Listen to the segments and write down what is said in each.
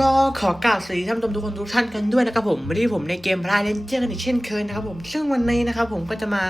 ก็ขอกล่าวสวัสดีท่านผู้ชมทุกคนทุกท่านกันด้วยนะครับผมวันนี้ผมในเกมพลายเลนเจอร์กันอีกเช่นเคยนะครับผมซึ่งวันนี้นะครับผมก็จะมา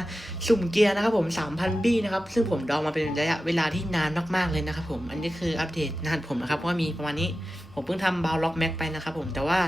สุ่มเกียร์นะครับผม3,000บี้นะครับซึ่งผมดองมาเป็นระยะเวลาที่นานมากๆเลยนะครับผมอันนี้คืออัปเดตรหัสผมนะครับเพราะว่ามีประมาณนี้ผมเพิ่งทำบาวล็อกแม็กไปนะครับผมแต่ว่า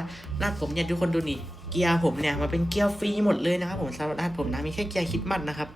รหัสผมเนี่ยทุกคนดูนี่เกียร์ผมเนี่ยมาเป็นเกียร์ฟรีหมดเลยนะครับผมสำหรับรหัสผมนะมีแค่เกียร์คิดมัดนะครับ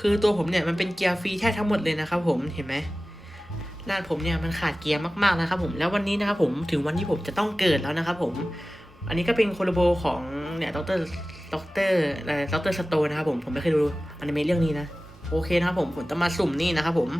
คือตัวผมเนี่ยมันเป็นเกียร์ฟรีแท้ทั้งหมดเลยนะครับผมเห็นไหม นานผมเนี่ยมันขาดเกียร์มากๆนะครับผมแล้ววันนี้นะครับผมถึงวันที่ผมจะต้องเกิดแล้วนะครับผมอันนี้ก็เป็นโคโลโบของเนี่ยด็อกเตอร์ด็อกเตอร์อะไรด็อกเตอร์สโตนะครับผมผมไม่เคยดูอนิเมะเรื่องนี้นะโอเคนะครับผมผมจะมาสุ่มนี่นะครับผม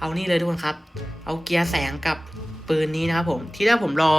เอานี่เลยทุกคนครับ เอาเกียร์แสงกับ ปืนนี้นะครับผมที่แรกผมรอ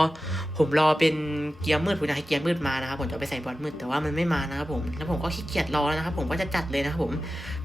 ผมรอเป็นเกียร์มืดผมอยากให้เกียร์มืดมานะครับผมจะไปใส่บอลมืดแต่ว่ามันไม่มานะครับผมแล้วผมก็ขี้เกียจรอแล้วนะครับ ผมก็จะจัดเลยนะครับผม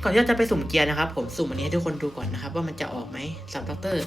ก่อนที่เราจะไปสุ่มเกียร์นะครับ ผมสุ่มอันนี้ให้ทุกคนดูก่อนนะครับ ว่ามันจะออกไหมสำหรับด็อกเตอร์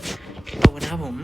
โตนะครับผม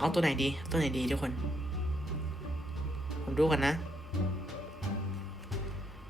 เอาตัวไหนดี ตัวไหนดีทุกคน ผมดูก่อนนะ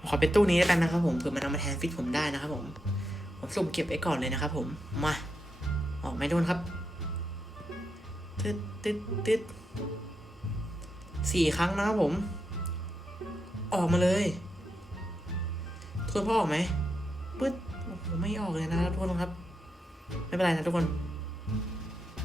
ขอเป็นตู้นี้แล้วกันนะครับผมเผื่อมันเอามาแทนฟิตผมได้นะครับผม ผมสุ่มเก็บไว้ก่อนเลยนะครับผมมาออกไมทุกคนครับ ตึ๊ดตึ๊ดตึ๊ดสี่ครั้งนะครับผม ออกมาเลยทุกคนพ่อออกไหมปึ๊ดโอ้โหไม่ออกเลยนะครับทุกคนครับ ไม่เป็นไรนะทุกคน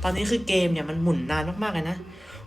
ตอนนี้คือเกมเนี่ยมันหมุนนานมากๆเลยนะ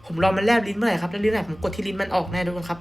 ผมรอมันแลบลิ้นเมื่อไหร่ครับ แล้วลิ้นไหนผมกดที่ลิ้นมันออกแน่ทุกคนครับ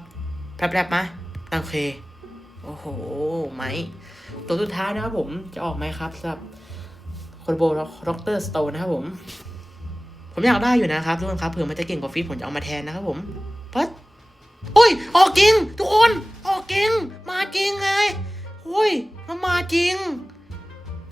แผลบๆมาโอเค โอ้โห ไหม ตัวสุดท้ายนะครับผม จะออกไหมครับสำหรับคนโบด็อกเตอร์สโตนนะครับผม ผมอยากได้อยู่นะครับทุกคนครับเผื่อมันจะเก่งกว่าฟิตผมจะเอามาแทนนะครับผมปั๊ดโอ้ย ออกจริง ทุกคน ออกจริง มาจริงไงอุ้ย มันมาจริง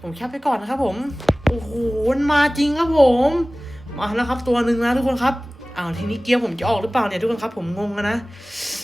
ผมแคปไปก่อนนะครับผม โอ้โห มันมาจริงครับผม มาแล้วครับตัวหนึ่งนะทุกคนครับอ้าวทีนี้เกียร์ผมจะออกหรือเปล่าเนี่ยทุกคนครับผมงงนะ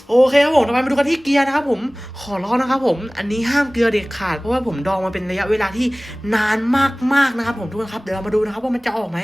โอเคครับผมต่อไปมาดูกันที่เกียร์นะครับผมขอร้องนะครับผมอันนี้ห้ามเกลือเด็ดขาดเพราะว่าผมดองมาเป็นระยะเวลาที่นานมากๆนะครับผมทุกคนครับเดี๋ยวเรามาดูนะครับว่ามันจะออกไหม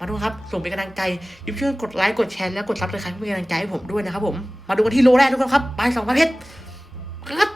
มาดูครับ ส่งเป็นกำลังใจยิบช่วยกดไลค์กดแชร์และกดซับสไครป์เพื่อเป็นกำลังใจให้ผมด้วยนะครับผมมาดูกันที่โลแรกทุกคนครับไปสองประเภทครับ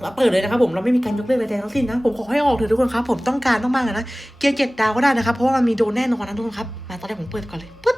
เราเปิดเลยนะครับผมเราไม่มีการยกเลิกใดๆทั้งสิ้นนะผมขอให้ออกเถอะทุกคนครับ ผมต้องการมากๆเลยนะเกียร์เจ็ดดาวก็ได้นะครับเพราะว่ามันมีโดนแน่นอนนะทุกคนครับมาตอนแรกผมเปิดก่อนเลยปึ๊บ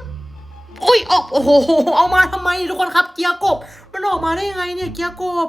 โอ้ยออกโอ้โหเอามาทำไมทุกคนครับ เกียร์กบ มันออกมาได้ยังไงเนี่ยเกียร์กบ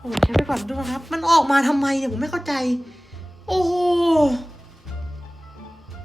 โอ้ใช้ไปก่อนทุกคนครับ มันออกมาทำไมเนี่ยผมไม่เข้าใจ โอ้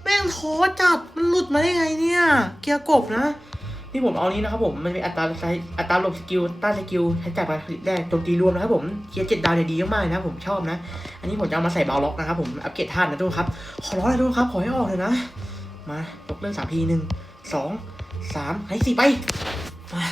แม่งท้อจัด มันหลุดมาได้ไงเนี่ย เกียร์กบนะที่ผมเอานี้นะครับผม มันเป็นอัตราไซอัตราลบสกิลต้านสกิลใช้จ่ายการผลิตแรกโจมตีรวมนะครับผม เกียร์เจ็ดดาวเนี่ยดีมากๆนะผมชอบนะ อันนี้ผมจะเอามาใส่บาล็อกนะครับผม อัปเกรดท่านนะทุกคนครับ ขอร้องเลยทุกคนครับ ขอให้ออกเลยนะ มายกเลิกสามทีหนึ่งสองสามให้สี่ไปมา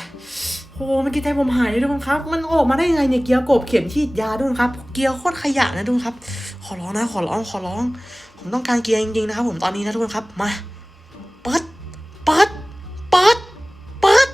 โอ้เมันกินใจผมหายเลยทุกคนครับ มันออกมาได้ไงเนี่ยเกียร์กบเข็มฉีดยาด้วยครับ เกียร์โคตรขยะนะทุกคนครับ ขอร้องนะ ขอร้อง ขอร้อง ผมต้องการเกียร์จริงๆนะครับ ผมตอนนี้นะทุกคนครับ มา เปิด เปิด เปิด เปิด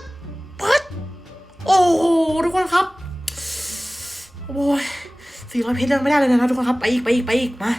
เปิด โอ้โหทุกคนครับ โอ้ยสี่ร้อยเพชรยังไม่ได้เลยนะครับทุกคนครับ ไปอีก ไปอีก ไปอีก มา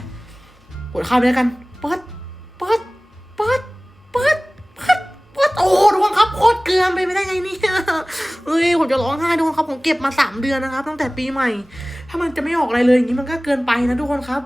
กดข้ามไปแล้วกัน เปิด เปิด เปิด เปิด เปิด เปิด โอ้โหทุกคนครับ โคตรเกลือไปไม่ได้ไงเนี่ยเฮ้ย ผมจะร้องไห้ทุกคนครับ ผมเก็บมาสามเดือนนะครับ ตั้งแต่ปีใหม่ ถ้ามันจะไม่ออกอะไรเลยอย่างนี้มันก็เกินไปนะทุกคนครับ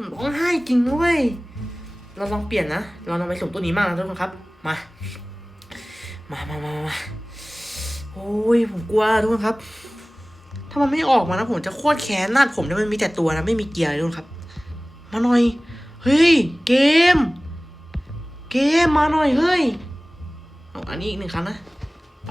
ผมร้องไห้จริงด้วย เราลองเปลี่ยนนะ เราลองไปส่งตัวนี้มากนะทุกคนครับ มา มามามามาโอ้ยผมกลัวทุกคนครับ ถ้ามันไม่ออกมานะผมจะโคตรแค้นนาดผมเนี่ยมันมีแต่ตัวนะไม่มีเกียร์เลยทุกคนครับ มาหน่อย เฮ้ย เกม เกมมาหน่อยเฮ้ย เอาอันนี้อีกหนึ่งครั้งนะ ไป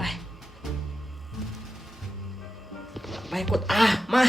ไปกดอะมา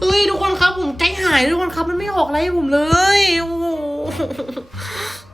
เฮ้ยทุกคนครับผมใจหายทุกคนครับมันไม่ออกอะไรให้ผมเลยโอ้โห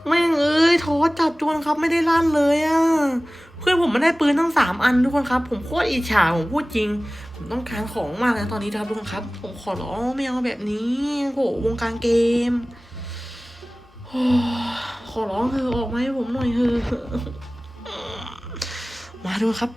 แม่งเอ้ยท้อจัดจวนครับไม่ได้ลั่นเลยอะเพื่อนผมมันได้ปืนทั้งสามอันทุกคนครับ ผมโคตรอิจฉาผมพูดจริง ผมต้องการของมากนะตอนนี้ครับทุกคนครับ ผมขอร้องไม่เอาแบบนี้โหวงการเกมขอร้องเธอออกมาให้ผมหน่อยเถอะมาดูครับ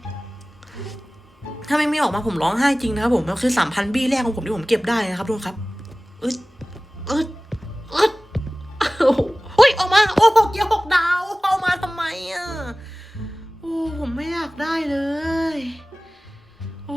ถ้าไม่มีออกมาผมร้องไห้จริงนะครับผมมันคือสามพันบี้แรกของผมที่ผมเก็บได้นะครับทุกคนครับอึดอึดอึดโอ้ยออกมา โอ้หกเกียร์หกดาวเอามาทำไมอะโอ้ผมไม่อยากได้เลยโอ้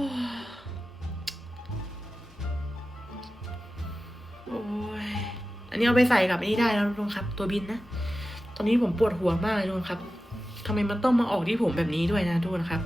โอ้ยอันนี้นี้เอาไปใส่กับอันนี้ได้แล้วทุกคนครับ ตัวบินนะ ตอนนี้ผมปวดหัวมากเลยทุกคนครับทำไมมันต้องมาออกที่ผมแบบนี้ด้วยนะทุกคนครับ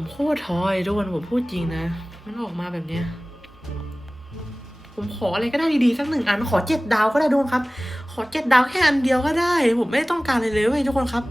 ผมโคตรท้อเลยทุกคนผมพูดจริงนะ มันออกมาแบบเนี้ย ผมขออะไรก็ได้ดีๆสักหนึ่งอันขอเจ็ดดาวก็ได้ทุกคนครับ ขอเจ็ดดาวแค่อันเดียวก็ได้ ผมไม่ได้ต้องการอะไรเลยเว้ยทุกคนครับ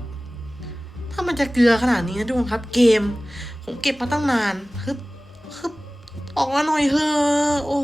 ถ้ามันจะเกลือขนาดนี้นะทุกคนครับ เกม ผมเก็บมาตั้งนานฮึบฮึบออกมาหน่อยเถอะโอ้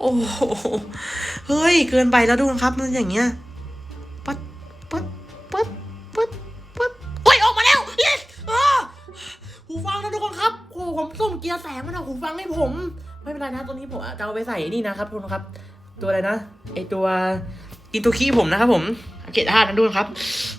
โอ้โหเฮ้ย เกินไปแล้วทุกคนครับมันอย่างเงี้ย ฟังให้ผม ไม่เป็นไรนะตัวนี้ผมจะเอาไปใส่นี่นะครับทุกคนครับ ตัวอะไรนะไอตัวอินตัวคีผมนะครับผมเกตอาร์นะทุกคนครับ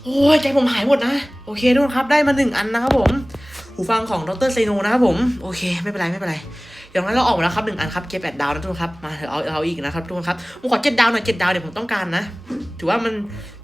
โอ้ยใจผมหายหมดนะโอเคทุกคนครับได้มาหนึ่งอันนะครับผมหูฟังของดรเซโนนะครับผมโอเคไม่เป็นไรไม่เป็นไรอย่างนั้นเราออกมาแล้วครับหนึ่งอันครับเกียร์แปดดาวนะทุกคนครับมาเถอะเอาเอาอีกนะครับทุกคนครับผมขอเจ็ดดาวหน่อยเจ็ดดาวเดี๋ยวผมต้องการนะ ถือว่ามัน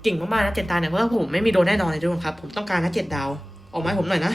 เก่งมากๆนะเจ็ดดาวเนี่ยเพราะว่าผมไม่มีโดนแน่นอนเลยทุกคนครับผมต้องการนะเจ็ดดาวออกมาให้ผมหน่อยนะ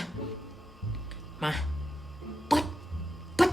มาปัดปัด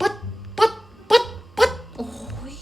ปัดปัดปัดปัดโอ้ย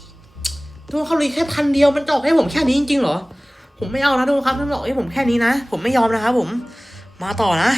ทุกคนเขาเลยแค่พันเดียวมันจะออกให้ผมแค่นี้จริงๆเหรอ ผมไม่เอานะทุกคนครับมันบอกให้ผมแค่นี้นะ ผมไม่ยอมนะครับผม มาต่อนะ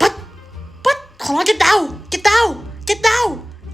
ปัด ปัด ขอร้องเจ็ดดาวเจ็ดดาวเจ็ดดาว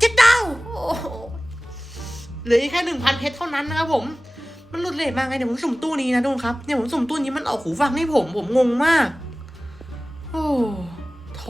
เจ็ดดาวโอ้โหเหลืออีกแค่หนึ่งพันเพชรเท่านั้นนะครับผม มันหลุดเลทมาไงเดี๋ยวผมสุ่มตู้นี้นะทุกคนครับ เนี่ยผมสุ่มตู้นี้มันออกหูฟังให้ผม ผมงงมาก โอ้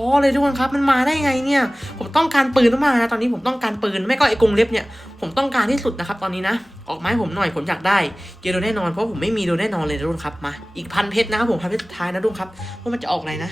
ท้อเลยทุกคนครับ มันมาได้ไงเนี่ย ผมต้องการปืนมากนะ ตอนนี้ผมต้องการปืน ไม่ก็ไอ้กรงเล็บเนี่ย ผมต้องการที่สุดนะครับ ตอนนี้นะ ออกไม้ผมหน่อย ผมอยากได้ เจอโดนแน่นอน เพราะผมไม่มีโดนแน่นอนเลยนะทุกคนครับ มา อีกพันเพชรนะครับผมพันเพชรสุดท้ายนะทุกคนครับ ว่ามันจะออกอะไรนะ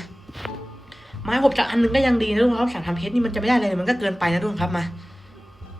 ไม้ผมจากอันหนึงก็ยังดีนะทุกคนครับสามทำเพชรนี่มันจะไม่ได้เลยมันก็เกินไปนะทุกคนครับ มา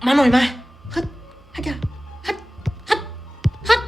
มาหน่อยมาฮัดฮัดจ้ะฮัดฮัดฮัด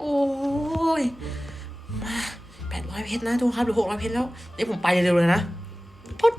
โอ้ยมาแปดร้อยเพชรนะทุกคนครับหรือหกร้อยเพชรแล้วเดี๋ยวผมไปเร็วๆเลยนะปั๊ด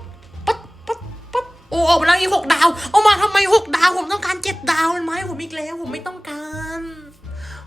ปั๊ดปั๊ดปั๊ดโอ้ออกมาแล้วอีกหกดาว เอามาทำไมหกดาว ผมต้องการเจ็ดดาวมันไหมผมอีกแล้วผมไม่ต้องการ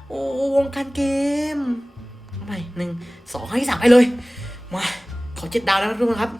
โอ้วงการเกมทำไมหนึ่งสองให้สามไปเลย มา ขอเจ็ดดาวแล้วทุกคนครับ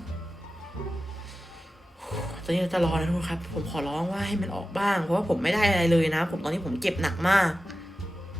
ตอนนี้เราจะรอนะทุกคนครับ ผมขอร้องว่าให้มันออกบ้าง เพราะว่าผมไม่ได้อะไรเลยนะ ผมตอนนี้ผมเจ็บหนักมาก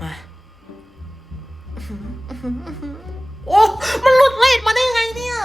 มาโอ้มันหลุดเลทมาได้ไงเนี่ย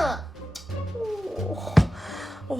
โอ้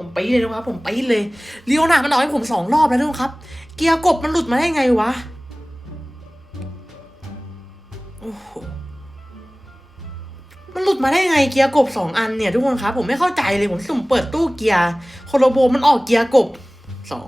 ผมไปดเลยนะครับ ผมไปดเลยเลี้ยวหนามันออกให้ผมสองรอบแล้วทุกคนครับ เกียร์กบมันหลุดมาได้ไงวะโอ้โหมันหลุดมาได้ไงเกียร์กบสองอันเนี่ยทุกคนครับผมไม่เข้าใจเลยผมสุ่มเปิดตู้เกียร์โคโลโบมันออกเกียร์กบสอง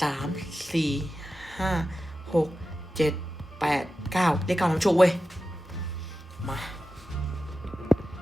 สามสี่ห้าหกเจ็ดแปดเก้าเลขเก้าน้ำโชคเว้ยมา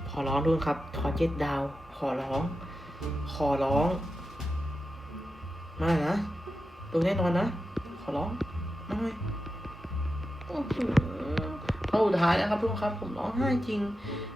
ขอร้องด้วยครับขอเจ็ดดาว ขอร้อง ขอร้อง มานะดูแน่นอนนะ ขอร้องมาหน่อยอื้อหือเข้าสุดท้ายนะครับทุกคนครับ ผมร้องไห้จริง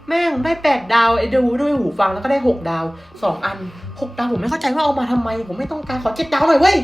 แม่งได้แปดดาวไอ้ดูด้วยหูฟังแล้วก็ได้หกดาวสองอันหกดาวผมไม่เข้าใจว่าเอามาทำไม ผมไม่ต้องการขอเจ็ดดาวหน่อยเว้ย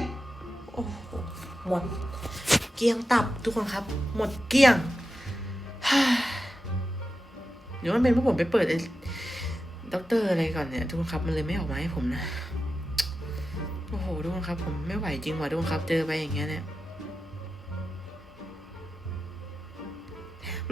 โอ้หมด เกลี้ยงตับทุกคนครับ หมดเกลี้ยงเดี๋ยวมันเป็นเพราะผมไปเปิดไอ้ ด็อกเตอร์อะไรก่อนเนี่ยทุกคนครับมันเลยไม่ออกมาให้ผมนะโอ้โหทุกคนครับ ผมไม่ไหวจริงว่ะทุกคนครับเจอไปอย่างเงี้ยเนี่ย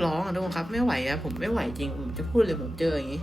ร้องอะทุกคนครับไม่ไหวอะผมไม่ไหวจริงผมจะพูดเลยผมเจออย่างงี้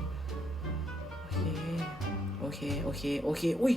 โอเคโอเคโอเคโอเคอุ้ย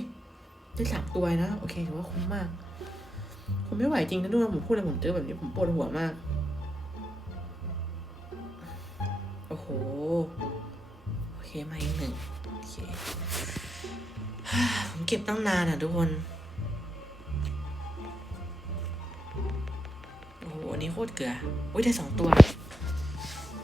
ได้สามตัวนะโอเคถือว่าคุ้มมาก ผมไม่ไหวจริงนะทุกคนผมพูดเลยผมเจอแบบนี้ผมปวดหัวมาก โอ้โห เคมาอีกหนึ่งโอเคผมเก็บตั้งนานอะทุกคน โอ้โหอันนี้โคตรเกลืออุ้ยได้สองตัว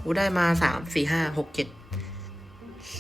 อู้ได้มาสามสี่ห้าหกเจ็ด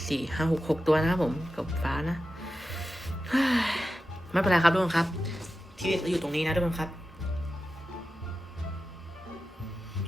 สี่ห้าหกหกตัวนะครับผมกับฟ้านะไม่เป็นไรครับทุกคนครับ ที่เราอยู่ตรงนี้นะทุกคนครับ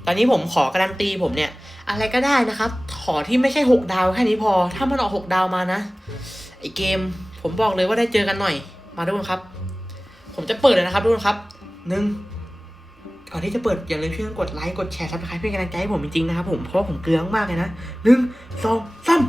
ตอนนี้ผมขอการันตีผมเนี่ย อะไรก็ได้นะครับ ขอที่ไม่ใช่หกดาวแค่นี้พอ ถ้ามันออกหกดาวมานะ ไอเกม ผมบอกเลยว่าได้เจอกันหน่อย มาทุกคนครับ ผมจะเปิดเลยนะครับทุกคนครับหนึ่งก่อนที่จะเปิดอย่าลืมช่วยกันกดไลค์กดแชร์ซับสไครป์เพื่อเป็นกำลังใจให้ผมจริงๆนะครับผมเพราะผมเกลือมากเลยนะหนึ่งสองสาม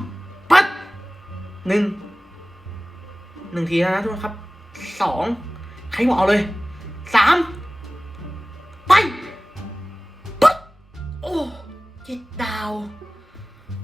ปัดหนึ่งหนึ่งทีแล้วนะทุกคนครับสองใครบอกเอาเลยสาม เจ็ดดาว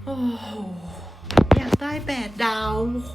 โอ้โห อยากได้แปดดาว โอ้โห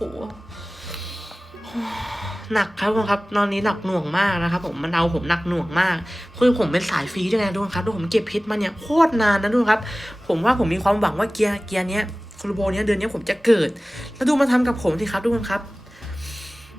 หนักครับทุกคนครับ ตอนนี้หนักหน่วงมากนะครับผมมันเอาผมหนักหน่วงมาก คือผมเป็นสายฟรีด้วยนะทุกคนครับทุกคนผมเก็บพิษมาเนี่ยโคตรนานนะทุกคนครับ ผมว่าผมมีความหวังว่าเกียร์เกียร์เนี้ยคูรูโบเนี้ยเดือนนี้ผมจะเกิด แล้วดูมาทำกับผมสิครับทุกคนครับ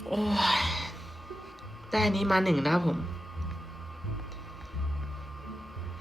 โอ้ยได้อันนี้มาหนึ่งนะครับผม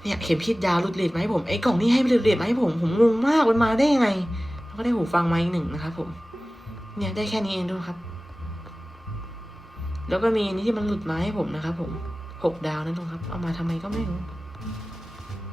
เนี่ยเข็มพิษยาหลุดเลดมาให้ผมไอ้กล่องนี้ให้หลุดเลดมาให้ผมผมงงมากมันมาได้ยังไงแล้วก็ได้หูฟังมาอีกหนึ่งนะครับผม เนี่ยได้แค่นี้เองด้วยครับ แล้วก็มีอันนี้ที่มันหลุดมาให้ผมนะครับผมหกดาวนั่นตรงครับ เอามาทำไมก็ไม่รู้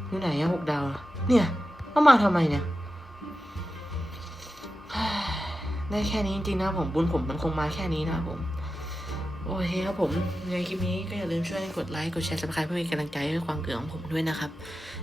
อยู่ไหนอะหกดาวเนี่ย เอามาทำไมเนี่ยได้แค่นี้จริงๆนะผมบุญผมมันคงมาแค่นี้นะผม โอเคครับผมในคลิปนี้ก็อย่าลืมช่วยกดไลค์ กดแชร์สมัครเพื่อเป็นกำลังใจให้ความเกลือของผมด้วยนะครับ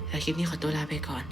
แล้วคลิปนี้ขอตัวลาไปก่อน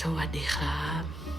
สวัสดีครับ